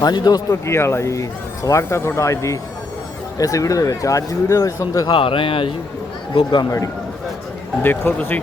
ਹਾਂਜੀ ਦੋਸਤੋ, ਕੀ ਹਾਲ ਆ ਜੀ? ਸਵਾਗਤ ਆ ਤੁਹਾਡਾ ਅੱਜ ਦੀ ਇਸ ਵੀਡੀਓ ਦੇ ਵਿੱਚ। ਅੱਜ ਵੀਡੀਓ ਵਿੱਚ ਤੁਹਾਨੂੰ ਦਿਖਾ ਰਹੇ ਹਾਂ ਜੀ ਗੋਗਾ ਮੈੜੀ। ਦੇਖੋ ਤੁਸੀਂ,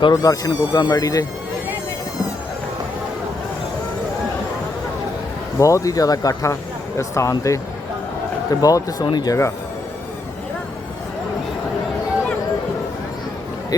ਕਰੋ ਦਰਸ਼ਨ ਗੋਗਾ ਮੈੜੀ ਦੇ। ਬਹੁਤ ਹੀ ਜ਼ਿਆਦਾ ਇਕੱਠਾ ਇਸ ਸਥਾਨ ਤੇ ਤੇ ਬਹੁਤ ਹੀ ਸੋਹਣੀ ਜਗ੍ਹਾ।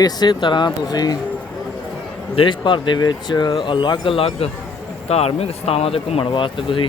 ਇਸੇ ਤਰ੍ਹਾਂ ਤੁਸੀਂ ਦੇਸ਼ ਭਰ ਦੇ ਵਿੱਚ ਅਲੱਗ-ਅਲੱਗ ਧਾਰਮਿਕ ਸਥਾਨਾਂ ਤੇ ਘੁੰਮਣ ਵਾਸਤੇ ਤੁਸੀਂ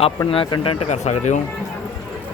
ਆਪਣੇ ਨਾਲ ਕੰਟੈਂਟ ਕਰ ਸਕਦੇ ਹੋ।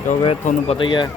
ਕਿਉਂਕਿ ਤੁਹਾਨੂੰ ਪਤਾ ਹੀ ਹੈ,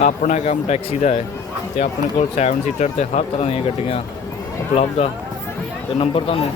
ਆਪਣਾ ਕੰਮ ਟੈਕਸੀ ਦਾ ਹੈ ਤੇ ਆਪਣੇ ਕੋਲ 7 ਸੀਟਰ ਤੇ ਹਰ ਤਰ੍ਹਾਂ ਦੀਆਂ ਗੱਡੀਆਂ ਉਪਲਬਧ ਆ। ਤੇ ਨੰਬਰ ਤੁਹਾਨੂੰ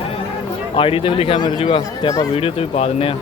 ਆਈਡੀ ਤੇ ਵੀ ਲਿਖਿਆ ਮਿਲ ਜੂਗਾ ਤੇ ਆਪਾਂ ਵੀਡੀਓ ਤੇ ਵੀ ਪਾ ਦਿੰਨੇ ਆ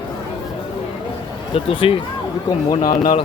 ਤੇ ਤੁਸੀਂ ਵੀ ਘੁੰਮੋ ਨਾਲ ਨਾਲ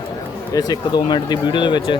ਇਸ 1-2 ਮਿੰਟ ਦੀ ਵੀਡੀਓ ਦੇ ਵਿੱਚ।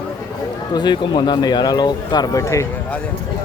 ਤੁਸੀਂ ਘੁੰਮਣ ਦਾ ਨਜ਼ਾਰਾ ਲਓ ਘਰ ਬੈਠੇ।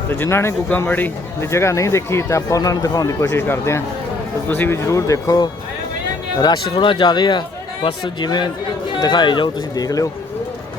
ਤੇ ਜਿਨ੍ਹਾਂ ਨੇ ਗੁੱਗਾ ਮੜੀ ਦੀ ਜਗ੍ਹਾ ਨਹੀਂ ਦੇਖੀ ਤਾਂ ਆਪਾਂ ਉਹਨਾਂ ਨੂੰ ਦਿਖਾਉਣ ਦੀ ਕੋਸ਼ਿਸ਼ ਕਰਦੇ ਹਾਂ। ਤੇ ਤੁਸੀਂ ਵੀ ਜ਼ਰੂਰ ਦੇਖੋ। ਰਸ਼ ਥੋੜਾ ਜ਼ਿਆਦਾ ਆ ਬਸ ਜਿਵੇਂ ਦਿਖਾਏ ਜਾਓ ਤੁਸੀਂ ਦੇਖ ਲਿਓ।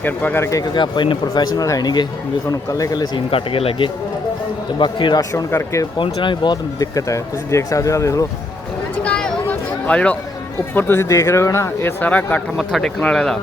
ਕਿਰਪਾ ਕਰਕੇ ਕਿਉਂਕਿ ਆਪਾਂ ਇੰਨੇ ਪ੍ਰੋਫੈਸ਼ਨਲ ਹੈ ਨਹੀਂਗੇ ਵੀ ਤੁਹਾਨੂੰ ਕੱਲੇ ਕੱਲੇ ਸੀਨ ਕੱਟ ਕੇ ਲੱਗੇ। ਤੇ ਬਾਕੀ ਰਸ਼ ਹੋਣ ਕਰਕੇ ਪਹੁੰਚਣਾ ਵੀ ਬਹੁਤ ਦਿੱਕਤ ਹੈ। ਤੁਸੀਂ ਦੇਖ ਸਕਦੇ ਹੋ ਦੇਖ ਲਓ। ਆ ਜਿਹੜਾ ਉੱਪਰ ਤੁਸੀਂ ਦੇਖ ਰਹੇ ਹੋ ਨਾ ਇਹ ਸਾਰਾ ਇਕੱਠ ਮੱਥਾ ਟੇਕਣ ਵਾਲਿਆਂ ਦਾ।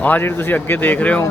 ਆਹ ਜਿਹੜੀ ਤੁਸੀਂ ਅੱਗੇ ਦੇਖ ਰਹੇ ਹੋ,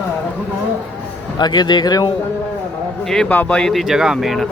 ਅੱਗੇ ਦੇਖ ਰਹੇ ਹੋ, ਇਹ ਬਾਬਾ ਜੀ ਦੀ ਜਗ੍ਹਾ ਮੇਨ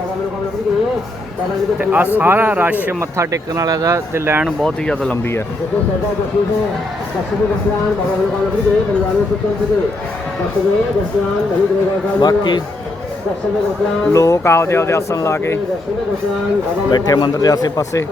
ਤੇ ਆ ਸਾਰਾ ਰਸ਼ ਮੱਥਾ ਟੇਕਣ ਵਾਲਿਆਂ ਦਾ ਤੇ ਲਾਈਨ ਬਹੁਤ ਹੀ ਜ਼ਿਆਦਾ ਲੰਬੀ ਹੈ ਬਾਕੀ ਲੋਕ ਆਪਦੇ ਆਪਦੇ ਆਸਣ ਲਾ ਕੇ ਬੈਠੇ ਮੰਦਰ ਦੇ ਆਸੇ ਪਾਸੇ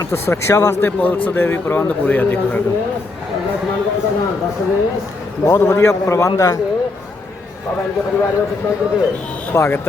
ਤੇ ਸੁਰੱਖਿਆ ਵਾਸਤੇ ਪੁਲਿਸ ਦੇ ਵੀ ਪ੍ਰਬੰਧ ਪੂਰੇ ਆ ਦੇਖ ਸਕਦੇ ਹੋ ਬਹੁਤ ਵਧੀਆ ਪ੍ਰਬੰਧ ਹੈ ਭਗਤ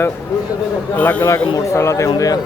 ਅਲੱਗ-ਅਲੱਗ ਮੋਟਰਸਾਈਕਲਾਂ ਤੇ ਆਉਂਦੇ ਆ।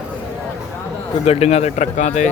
ਕੋਈ ਗੱਡੀਆਂ ਤੇ, ਟਰੱਕਾਂ ਤੇ।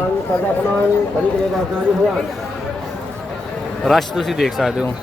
ਰਸ਼ ਤੁਸੀਂ ਦੇਖ ਸਕਦੇ ਹੋ।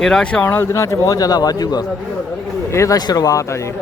ਇਹ ਰਸ਼ ਆਉਣ ਵਾਲੇ ਦਿਨਾਂ 'ਚ ਬਹੁਤ ਜ਼ਿਆਦਾ ਵੱਧ ਜਾਊਗਾ। ਇਹ ਤਾਂ ਸ਼ੁਰੂਆਤ ਆ ਜੀ।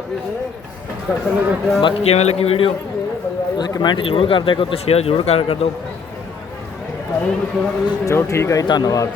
ਬਾਕੀ ਕਿਵੇਂ ਲੱਗੀ ਵੀਡੀਓ ਤੁਸੀਂ ਕਮੈਂਟ ਜ਼ਰੂਰ ਕਰ ਦਿਆ ਕਰੋ ਤੇ ਸ਼ੇਅਰ ਜ਼ਰੂਰ ਕਰ ਕਰ ਦਿਓ। ਚਲੋ ਠੀਕ ਹੈ ਜੀ ਧੰਨਵਾਦ।